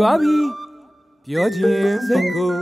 ွားပြီးပြောခြင်းစိတ်ကို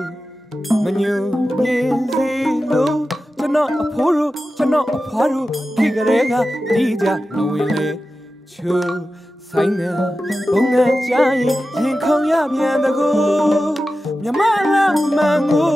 မညူညင်စေလို့ကျွန်တော်အဖိုးတို့ကျွန်တော်အဖွားတို့ခေကလေးကဒီကြနဝင်လေချိုးဆိုင်နေဘုံနဲ့ကြာရင်ရင်ခုံရပြန်တကူမြမလာမန်ကို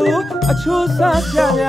အချိုးစားကြရ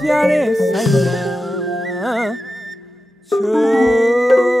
ပြတဲ့ဆိုင်နေချိုး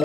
ကြ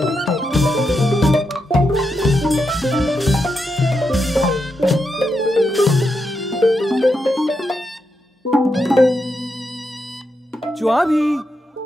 ွားပြီး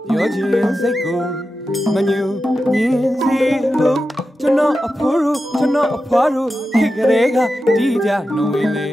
ပြောခြင်းစိတ်ကိုမညူညင်စေလို့ကျွန်တော်အဖိုးတို့ကျွန်တော်အဖွားတို့ခေတ်ကလေးကတီးကြနှုံဝင်လေ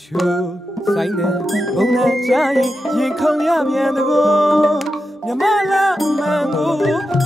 ချိုးဆိုင်တဲ့ဘုံနဲ့ကြာရင်ရင်ခုန်ရပြန်တကောမြမလာမန်ကို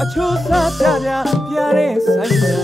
အချိုးစားကြကြပြတဲ့ဆိုင်တဲ့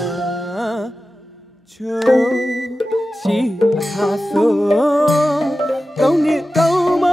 ချိုးရှိအခါဆိုကောင်းနေကောင်းမ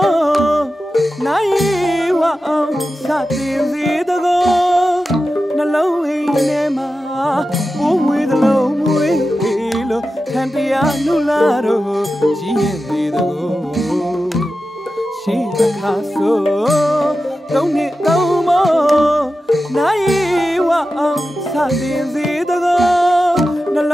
နိုင်ဝအောင်စတင်စေတကောနှလုံးအိမ်ထဲမှာပိုးမွေးသလုံးမွေးလို့ခံတရားနုလာတော့ကြည်ရင်သေးတော့ရှိအခါဆို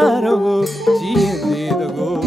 တရားနုလာတော့ကြည်ရင်သေးတော့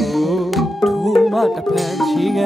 ထိုးမတပန်းချီက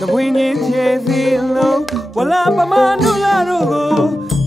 တပွင့်ချင်းချေစီလုံးဝလာပမနုလာတော့ကို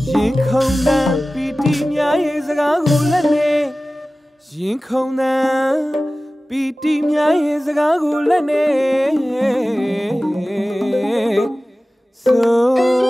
ရင်ခုန်တန်ပီတီများရဲ့စကားကိုလက်နဲ့ရင်ခုန်တန်ပီတီများရဲ့စကားကိုလက်နဲ့ဆို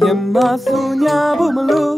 မြမဆိုညာဖို့မလို့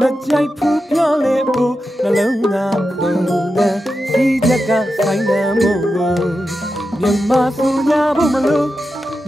မကြိုက်ဘူးပြောလေဘူးနှလုံးသားခုန်နေစီချက်ကဆိုင်နေမို့ မြမဆိုညာဖို့မလို့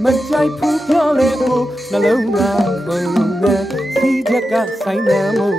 မကြိုက်ဘူးပြောလေဘူးနှလုံးသားခုန်နေစီချက်ကဆိုင်နေမို့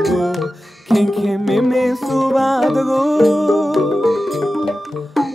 ခင်ခင်မင်းမင်းဆိုပါတကူ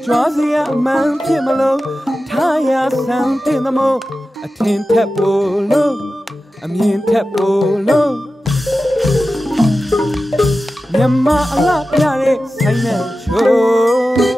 ကြွားစရာအမှန်ဖြစ်မလို့ထားရဆန်းတင်သမို့အထင်ထက်ဖို့လို့အမြင်ထက်ဖို့လို့မြမအလားပြတဲ့ဆိုင်နဲ့ချိုး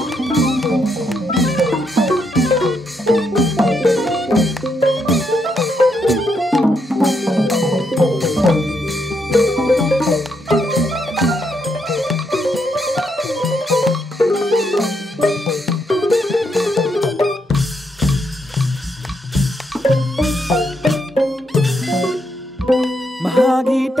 ဂီတ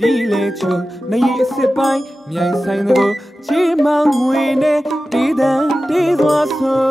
တီလေချုံနေရအစ်ပိုင်းမြိုင်ဆိုင်သောချေမောင်ငွေနဲ့တေးတန်တေးသွားဆို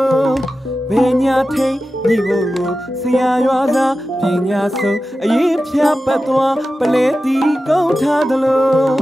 ဘယ်ညာထိန်ညီကိုကိုဆရာရွာသာပညာဆုံးအရင်ဖြတ်ပတ်သွားပလဲတီကောင်းထားသလို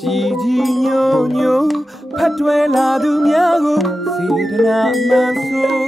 ကြည်ကြည်ညိုညိုဖတ်တွဲလာသူများကိုစေတနာမှန်ဆို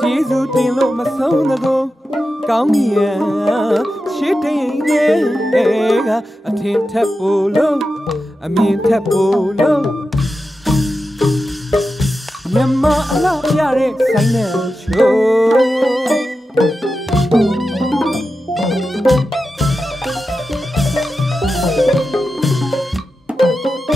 ကျေးဇူးတင်လို့မဆုံးသကိုကောင်းမြတ် ရှိတဲ့ရဲ့ကအထင်ထက်ဖို့လို့အမြင်ထက်ဖို့လို့မြမအလားပြတဲ့ဆိုင်နဲ့ချိုး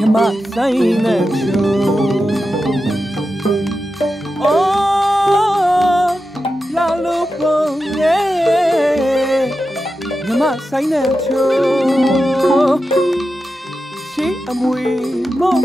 မြမဆိုင်နဲ့ရှုအိုးလာလို့ပုံရဲ့မြမဆိုင်နဲ့ချိုးရှေးအမွေမို့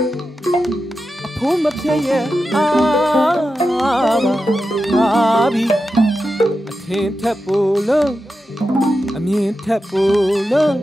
အဖိုးမပြည့်ရဲ့အာပါပါပြီအထင်ထက်ပို့လို့အမြင်ထက်ပို့လို့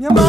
မြမ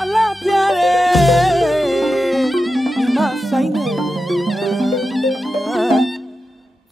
အလားပြတယ်မြမဆိုင်နဲ့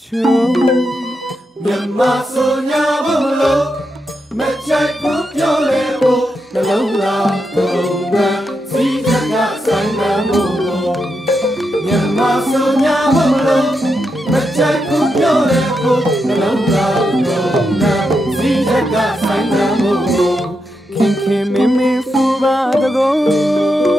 ချိုးမြန်မာဆိုညာဖို့မလို့မချိုက်ဘူးပြောလေဖို့နှလုံးသားကုန်ကစီးချက်ကဆိုင်မှမို့လို့မြန်မာဆိုညာဖို့မလို့မချိုက်ဘူးပြောလေဖို့နှလုံးသားကုန်ကစီးချက်ကဆိုင်မှမို့လို့ခင်ခင်မင်းမင်းစူပါတ ကုံ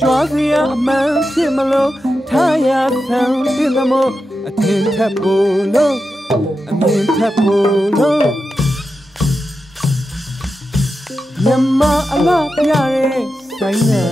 ကြွားစရာအမှန်ဖြစ်မလို့ထားရဆန်းတင်သမို့အထင်ထက်ဖို့လို့အမြင်ထက်ဖို့လို့မြမအလားပြရဲဆိုင်နာ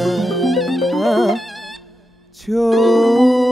ချိုး